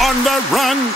on the run.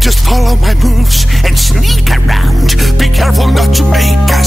Just follow my moves and sneak around. Be careful not to make a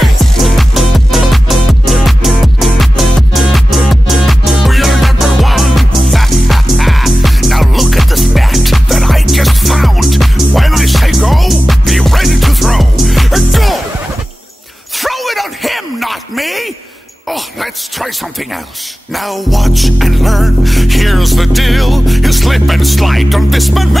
try something else. Now watch and learn. Here's the deal. You slip and slide on this banana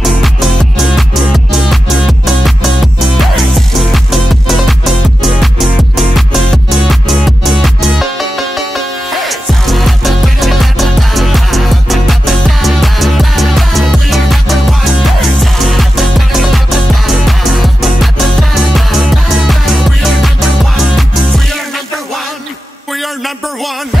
number one.